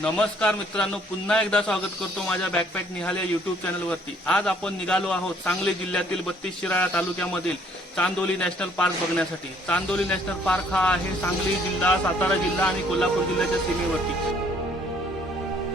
नमस्कार मित्रांनो पुन्हा एकदा स्वागत करतो माझ्या बॅकपॅक निहाल्या युट्यूब चॅनलवरती आज आपण निघालो आहोत सांगली जिल्ह्यातील बत्तीस शिराळा तालुक्यामधील चांदोली नॅशनल पार्क बघण्यासाठी. चांदोली नॅशनल पार्क हा आहे सांगली जिल्हा सातारा जिल्हा आणि कोल्हापूर जिल्ह्याच्या सीमेवरती.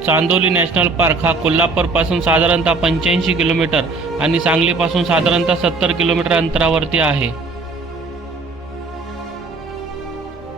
चांदोली नॅशनल पार्क हा कोल्हापूरपासून साधारणतः पंच्याऐंशी किलोमीटर आणि सांगलीपासून साधारणतः सत्तर किलोमीटर अंतरावरती आहे.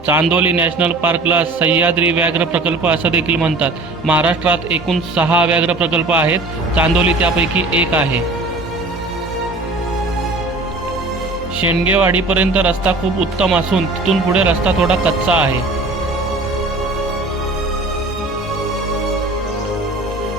चांदोली नॅशनल पार्कला सह्याद्री व्याघ्र प्रकल्प असं देखील म्हणतात. महाराष्ट्रात एकूण सहा व्याघ्र प्रकल्प आहेत. चांदोली त्यापैकी एक आहे. शेंडगेवाडीपर्यंत रस्ता खूप उत्तम असून तिथून पुढे रस्ता थोडा कच्चा आहे.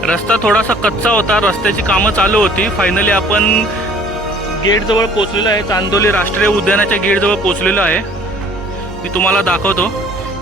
रस्ता थोडासा कच्चा होता. रस्त्याची कामं चालू होती. फायनली आपण गेटजवळ पोचलेलो आहे. चांदोली राष्ट्रीय उद्यानाच्या गेटजवळ पोचलेलो आहे. मी तुम्हाला दाखवतो.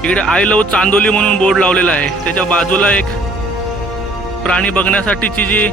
इकडे आय लव चांदोली म्हणून बोर्ड लावलेला आहे. त्याच्या बाजूला एक प्राणी बघण्यासाठीची जी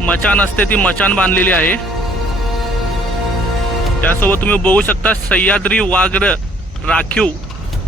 मचान असते ती मचान बांधलेली आहे. त्यासोबत तुम्ही बघू शकता सह्याद्री वाघ्र राखीव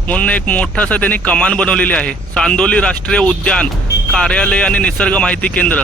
म्हणून एक मोठंसं त्यांनी कमान बनवलेली आहे. चांदोली राष्ट्रीय उद्यान कार्यालय आणि निसर्ग माहिती केंद्र.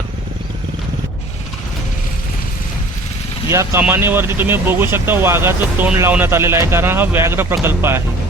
या कमानीवरती तुम्ही बघू शकता वाघाचं तोंड लावण्यात आलेलं आहे कारण हा व्याघ्र प्रकल्प आहे.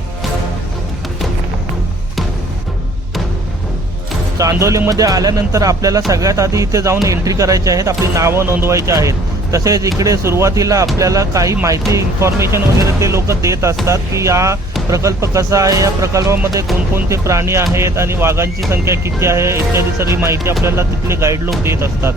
चांदोलीमध्ये आल्यानंतर आपल्याला सगळ्यात आधी इथे जाऊन एंट्री करायची आहेत आपली नावं नोंदवायची आहेत. तसेच इकडे सुरुवातीला आपल्याला काही माहिती इन्फॉर्मेशन वगैरे ते लोक देत असतात की या प्रकल्प कसा आहे या प्रकल्पामध्ये कोणकोणते प्राणी आहेत आणि वाघांची संख्या किती आहे इत्यादी सगळी माहिती आपल्याला तिथले गाईड लोक देत असतात.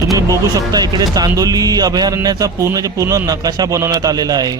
तुम्ही बघू शकता इकडे चांदोली अभयारण्याचा पूर्णच्या म्हणजे पूर्ण नकाशा बनवण्यात आलेला आहे.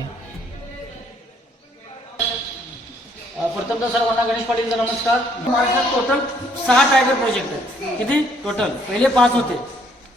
प्रथमतः सर्वांना गणेश पाटीलचा नमस्कार. महाराष्ट्रात टोटल सहा टायगर प्रोजेक्ट आहेत. किती? टोटल पहिले पाच होते.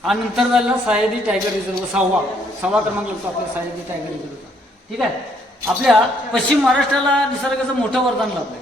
आणि नंतर झाला सह्याद्री टायगर रिझर्व सहावा. सहावा क्रमांक लागतो आपला सह्याद्री टायगर रिझर्वचा ठीक आहे? आपल्या पश्चिम महाराष्ट्राला निसर्गाचं मोठं वरदान लाभलंय.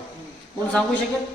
कोण सांगू शकेल?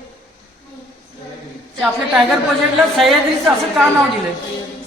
ते आपल्या टायगर प्रोजेक्टला सह्याद्रीचं असं का नाव दिलंय?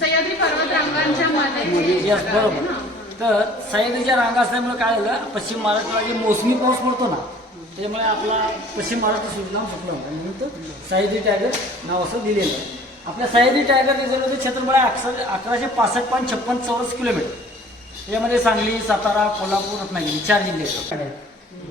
सह्याद्री पर्वत रांगांच्या मध्ये यस बरोबर. तर सह्याद्रीच्या रांगा असल्यामुळे काय झालं पश्चिम महाराष्ट्राला जे मोसमी पाऊस पडतो ना त्याच्यामुळे आपला पश्चिम महाराष्ट्र सुजलाम सुफलाम. होता म्हणून तर सह्याद्री टायगर नाव असं दिलेलं आहे. आपल्या सह्याद्री टायगर रिझर्वचं क्षेत्रफळ आहे अकरा अकराशे पासष्ट पॉईंट छप्पन चौरस किलोमीटर. त्याच्यामध्ये सांगली सातारा कोल्हापूर रत्नागिरी चार जिल्हे आहेत.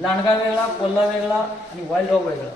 लांडगा वेगळा कोल्हा वेगळा आणि वाईल्ड डॉग वेगळा.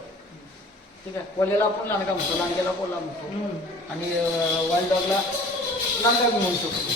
ठीक आहे? कोल्याला आपण लांडगा म्हणतो लांडग्याला कोल्हा म्हणतो. आणि वाईल्ड डॉगला लांडगा बी म्हणू शकतो.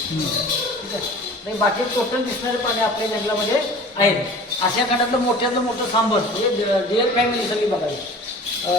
ठीक आहे नाही बाकी टोटल दिसणारे प्राणी आपल्या जंगलामध्ये आहेत. आशिया खंडातलं मोठ्यातलं मोठं सांबर म्हणजे डिअर फॅमिली सगळी बघायची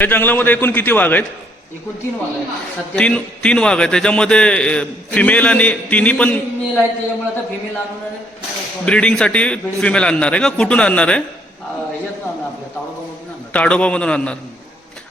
या जंगलामध्ये एकूण किती वाघ आहेत? एकूण तीन वाघ आहेत. तीन तीन वाघ आहेत. त्याच्यामध्ये फिमेल आणि तिन्ही पण मेल आहेत त्याच्यामुळे आता फिमेल आणून आणि ब्रीडिंगसाठी फिमेल आणणार आहे का? कुठून आणणार आहे? अं, येत ना ना आपल्या तावडोबामधून आणणार. ताडोबामधून आणणार.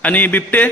आणि बिबटे?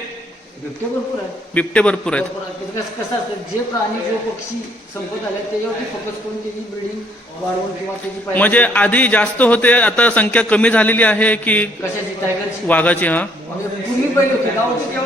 बिबटे भरपूर आहेत. बिबटे भरपूर आहेत. भरपूर आहेत. तिथं कसं कसं असतं जे प्राणी जो पक्षी संपत आले त्याच्यावरती फोकस करून त्याची ब्रिडिंग वाढवून किंवा त्याची पाहिजे म्हणजे आधी जास्त होते आता संख्या कमी झालेली आहे की कशाची? टायगरची वाघाची हा. म्हणजे पूर्वी पहिले होते गावाची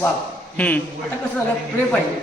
वाघ. हम्म. आता कसं झालं प्रे पाहिजे.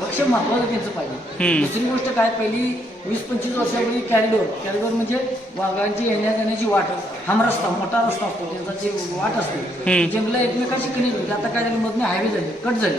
भक्ष महत्वाचं त्यांचं पाहिजे. दुसरी गोष्ट काय पहिली वीस पंचवीस वर्षापूर्वी कॅरिडोर कॅरिडोर म्हणजे वाघांची येण्या जाण्याची वाट हम रस्ता मोठा रस्ता असतो त्यांचा जे वाट असते. जंगलं एकमेकांशी कनेक्ट होते. आता काय झालं मधने हायवे झाले कट झाले.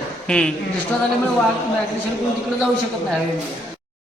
डिस्टर्ब झाल्यामुळे वाघ ॲग्रेशन करून तिकडे जाऊ शकत नाही हायवे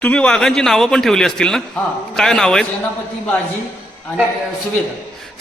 तुम्ही वाघांची नावं पण ठेवली असतील ना? हा. काय नाव आहेत? सेनापती बाजी आणि सुभेदार.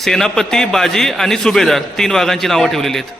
सेनापती बाजी आणि सुभेदार तीन वाघांची नावं ठेवलेली आहेत.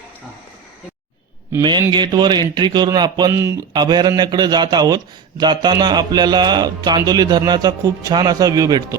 मेन गेटवर एंट्री करून आपण अभयारण्याकडे जात आहोत. जाताना आपल्याला चांदोली धरणाचा खूप छान असा व्ह्यू भेटतो.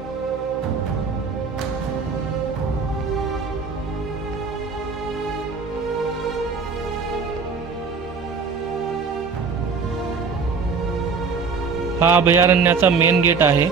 हा अभयारण्याचा मेन गेट आहे.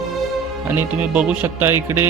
आणि तुम्ही बघू शकता इकडे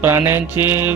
प्राण्यांचे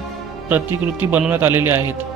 प्रतिकृती बनवण्यात आलेले आहेत.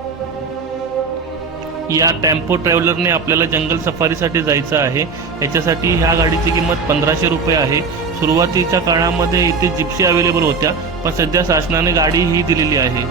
या टेम्पो ट्रॅव्हलरने आपल्याला जंगल सफारीसाठी जायचं आहे. याच्यासाठी ह्या गाडीची किंमत पंधराशे रुपये आहे. सुरुवातीच्या काळामध्ये इथे जिप्सी अवेलेबल होत्या पण सध्या शासनाने गाडी ही दिलेली आहे.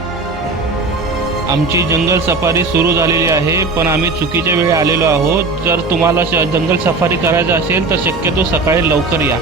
आमची जंगल सफारी सुरू झालेली आहे पण आम्ही चुकीच्या वेळी आलेलो आहोत. जर तुम्हाला जंगल सफारी करायचं असेल तर शक्यतो सकाळी लवकर या.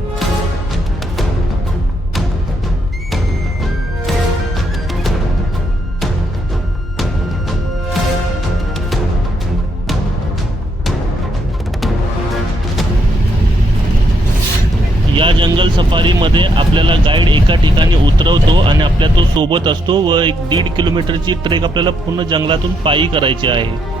जंगल सफारीमध्ये आपल्याला गाईड एका ठिकाणी उतरवतो आणि आपल्या तो सोबत असतो व एक दीड किलोमीटरची ट्रेक आपल्याला पूर्ण जंगलातून पायी करायची आहे.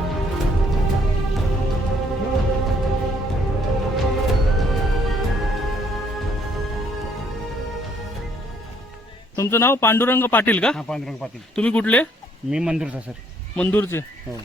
तुमचं नाव पांडुरंग पाटील का? हा पांडुरंग पाटील. तुम्ही कुठले? मी मंदूरचा सर. मंदूरचे. हो.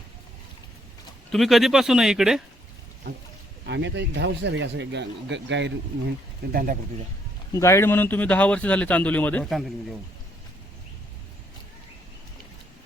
तुम्ही कधीपासून आहे इकडे? आम्ही आता एक दहा वर्ष झाले असं गा- गा- गाईड म्हणून धंदा करतो गाईड म्हणून तुम्ही दहा वर्ष झाले चांदोलीमध्ये? तांदूळमध्ये हो.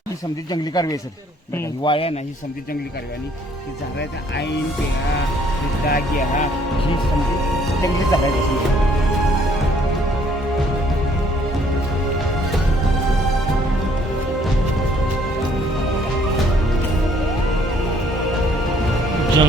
ही समजी जंगली कारवी आहे सर. ही वाळ्या ना ही समजी जंगली कारवी आणि ही झाडाच्या आईन पेहा ही डागी हा ही समजी जंगली झाडाची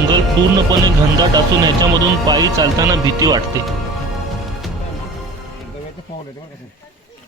जंगल पूर्णपणे घनदाट असून याच्यामधून पायी चालताना भीती वाटते.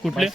कुठले?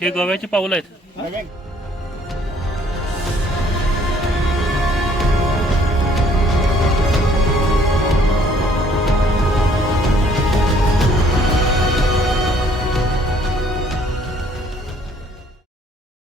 हे गव्याची पावलं आहेत.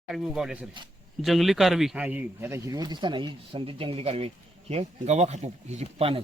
उगावले सर जंगली कारवी. हा ही. आता हिरवी दिसता ना ही समजा जंगली कारवी. हे गवा खातो ही जी पानं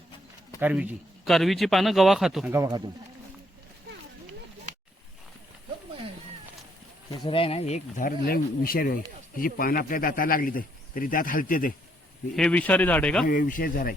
कारवीची. कारवीची पानं गवा खातो. हा, गवा खातो. हे सर आहे ना एक झाड लय विषारी आहे. ही जी पानं आपल्या दाताला लागली तर तरी दात हलते ते. हे विषारी झाड आहे का? हे विषय झाड आहे.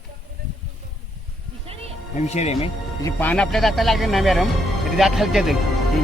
हा विषय आहे मी. म्हणजे पानं आपल्या दाताला लागले ना मॅडम तरी दात हलते ते.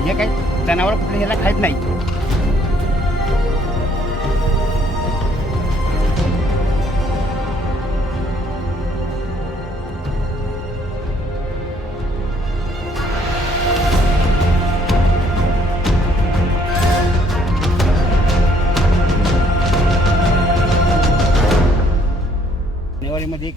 हे काय? जनावर कुठलं ह्याला खात नाही.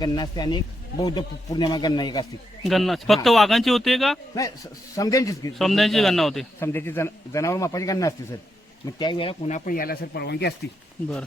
गन्ना असते आणि एक बौद्ध पौर्णिमा गन्ना एक असते. गन्ना फक्त वाघांची होते का? नाही स- समद्यांचीच की. समद्यांची गन्ना होते. समद्याची जन जनावर मापाची गन्ना असते सर. मग त्यावेळेला कुणा पण यायला सर परवानगी असते. बर.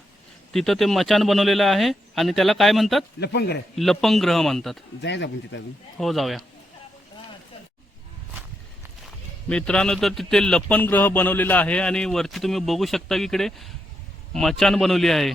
तिथं ते मचान बनवलेलं आहे आणि त्याला काय म्हणतात? लपंग रे. लपंग ग्रह म्हणतात. जायचं आपण तिथं अजून. हो जाऊया. मित्रांनो तर तिथे लपन ग्रह बनवलेला आहे आणि वरती तुम्ही बघू शकता की इकडे मचान बनवली आहे.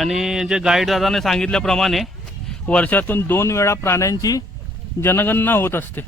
आणि जे गाईड दादाने सांगितल्याप्रमाणे वर्षातून दोन वेळा प्राण्यांची जनगणना होत असते.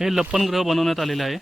हे लपनग्रह बनवण्यात आलेले आहे.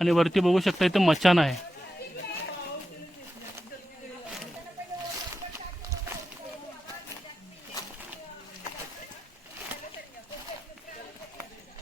आणि वरती बघू शकता इथे मचान आहे.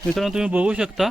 मित्रांनो तुम्ही बघू शकता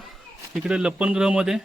इकडे लपनग्रहमध्ये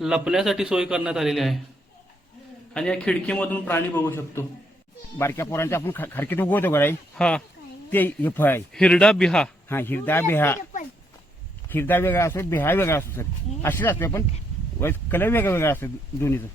लपण्यासाठी सोय करण्यात आलेली आहे. आणि या खिडकीमधून प्राणी बघू शकतो. बारक्या पोरांच्या आपण खारकीत उगवतो रे? हा. ते हे फळ आहे. हिरडा बिहा. हा हिरदा बेहा. हिरदा वेगळा असतो बेहा वेगळा असतो सर. असेच असते पण कलर वेगळा वेगळा असतो दोन्हीचं.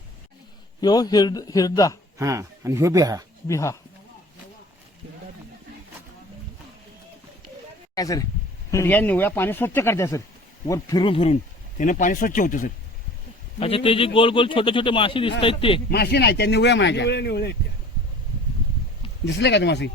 यो हिरड हिरडा. हा आणि ह्यो बेहा. बिहा. काय सर? तर या निवळ्या पाणी स्वच्छ करत्या सर. वर फिरून फिरून. त्यानं पाणी स्वच्छ होतं सर. अच्छा ते जे गोल गोल छोटे छोटे मासे दिसत आहेत ते? मासे नाही त्या निवळ्या म्हणायच्या. दिसले का ते मासे?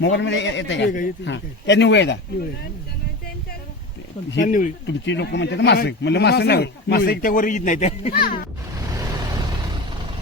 मोबाईल मध्ये येते का? हा. त्या निवळ्या येतात ही तुमची लोक म्हणतात मासे. म्हणलं मासे नाही. मासे त्यावर येत नाही त्या.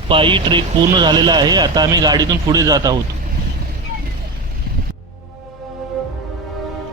पायी ट्रेक पूर्ण झालेला आहे. आता आम्ही गाडीतून पुढे जात आहोत.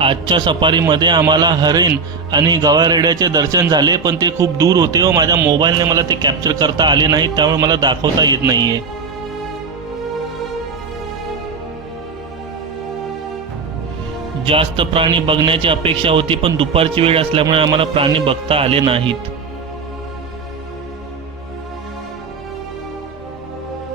आजच्या सफारीमध्ये आम्हाला हरिण आणि गवारेड्याचे दर्शन झाले पण ते खूप दूर होते व माझ्या मोबाईलने मला ते कॅप्चर करता आले नाही त्यामुळे मला दाखवता येत नाही आहे जास्त प्राणी बघण्याची अपेक्षा होती पण दुपारची वेळ असल्यामुळे आम्हाला प्राणी बघता आले नाहीत.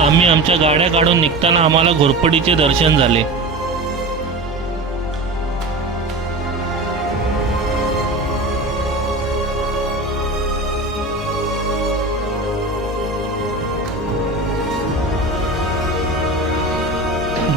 आम्ही आमच्या गाड्या काढून निघताना आम्हाला घोरपडीचे दर्शन झाले.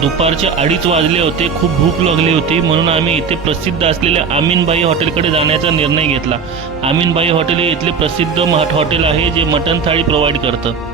दुपारचे अडीच वाजले होते खूप भूक लागली होती म्हणून आम्ही इथे प्रसिद्ध असलेल्या आमीनबाई हॉटेलकडे जाण्याचा निर्णय घेतला. आमीनबाई हॉटेल हे इथले प्रसिद्ध हॉटेल आहे जे मटण थाळी प्रोव्हाइड करतं.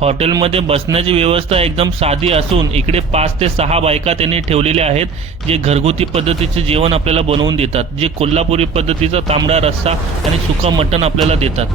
हॉटेलमध्ये बसण्याची व्यवस्था एकदम साधी असून इकडे पाच ते सहा बायका त्यांनी ठेवलेल्या आहेत जे घरगुती पद्धतीचे जेवण आपल्याला बनवून देतात जे कोल्हापुरी पद्धतीचा तांबडा रस्सा आणि सुका मटण आपल्याला देतात.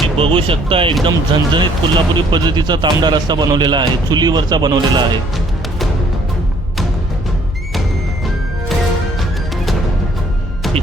ते बघू शकता एकदम झणझणीत कोल्हापुरी पद्धतीचा तांबडा रस्सा बनवलेला आहे चुलीवरचा बनवलेला आहे.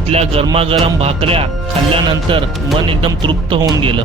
तिथल्या गरमागरम भाकऱ्या खाल्ल्यानंतर मन एकदम तृप्त होऊन गेलं.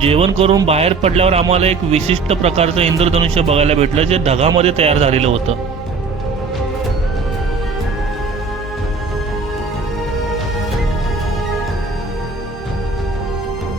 जेवण करून बाहेर पडल्यावर आम्हाला एक विशिष्ट प्रकारचं इंद्रधनुष्य बघायला भेटलं जे ढगामध्ये तयार झालेलं होतं.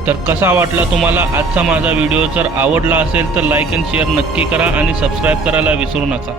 तर कसा वाटला तुम्हाला आजचा माझा व्हिडिओ? जर आवडला असेल तर लाईक अँड शेअर नक्की करा आणि सबस्क्राईब करायला विसरू नका.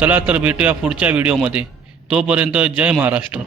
चला तर भेटूया पुढच्या व्हिडिओमध्ये तोपर्यंत जय महाराष्ट्र.